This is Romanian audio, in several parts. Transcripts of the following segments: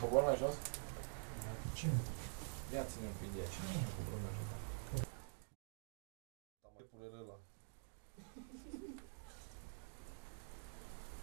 cobor mai jos? Ce? Ia ține un pic de aici. Cobor mai jos.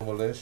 Moleș.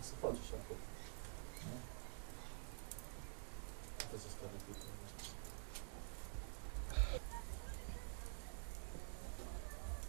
Se face și acolo. Trebuie să stai de pic.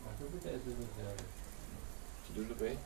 Dacă puteai să duci de aia. Te duci după ei?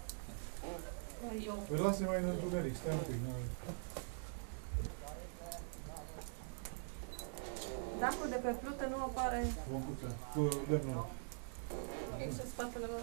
Eu. Păi lasă mai în întuneric, stai un pic. n-ai- Dacul de pe plută nu apare Vom putea. Cu lemnul. fix în spatele meu.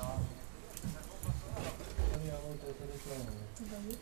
Ia, uite, să duci la mine.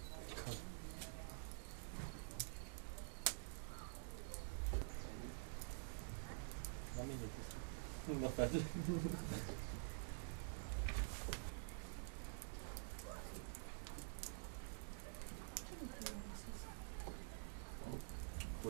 La mine. Nu mă face.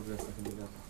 Puterea asta când e gata.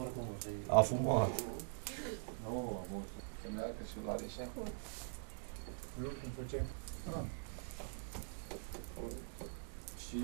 Oricum o să A fumat. Nu, am o să... Că meargă și la reșe. Eu când făceam. Ah, Și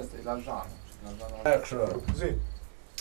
ăsta e la Jean. Și la Jean Action. zi.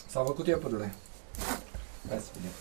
S-au făcut iepurile. Hai să vedem.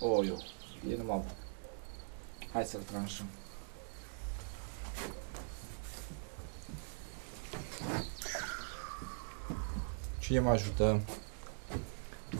O, eu. E numai bun. Hai să-l tranșăm. Cine mă ajută?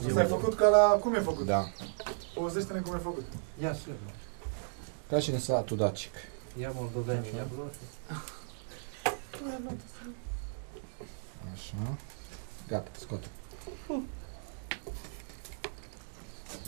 Asta ai făcut ca la... Cum e făcut? Da. Povestește-ne cum e făcut. Ia să Ca și în satul dacic. Ia moldovenii, ia bloși. Așa. Gata, scot.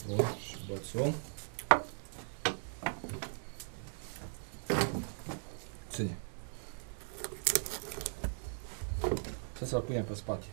Bun, și bățul. Ține. Să să-l punem pe spate.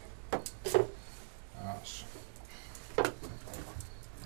Așa.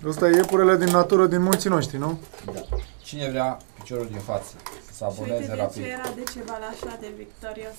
Ăsta e iepurele din natură din munții noștri, nu? Da. Cine vrea piciorul din față? Să Și aboneze uite de rapid. ce era de ceva la așa de victorios.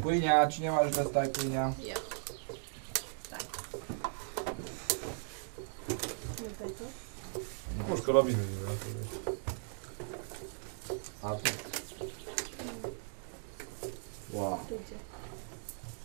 Pâinea, cine mă ajută să stai pâinea? Eu. Stai. Nu te tu? Mușcă la bine. Acum. Wow. Duce.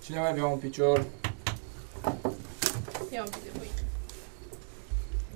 Cine mai vrea un picior? Ia un pic de pâine.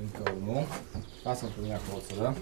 Încă unul. Lasă-mi pe mine acolo să dă.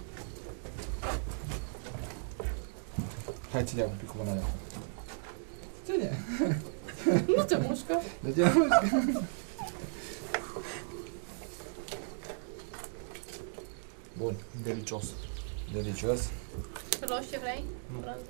Hai, ține un pic cu mâna de acolo. Ține. Nu te mușcă? De ce nu Bun. Delicios. Delicios. Să luați ce vrei? Nu. Brânză?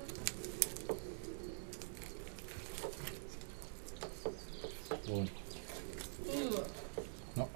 Bun.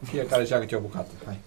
Mm. Nu, fiecare și-a câte o bucată. Hai.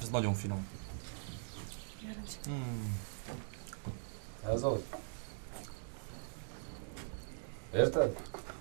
Îți bagi un film. Iar ce? Mm. Azot. Érted?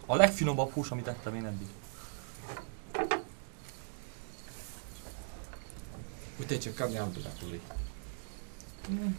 A legfinomabb hús, amit ettem én eddig. Uite ce carne albă de acolo e.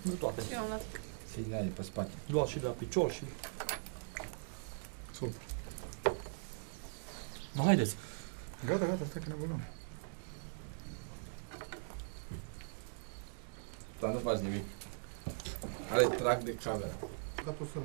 Nu toate. Și eu am luat. Filiale pe spate. Lua și de la picior și... Super. No, haideți. Gata, gata, stai că ne băgăm. Dar nu faci nimic. Are trag de cameră. Gata, o să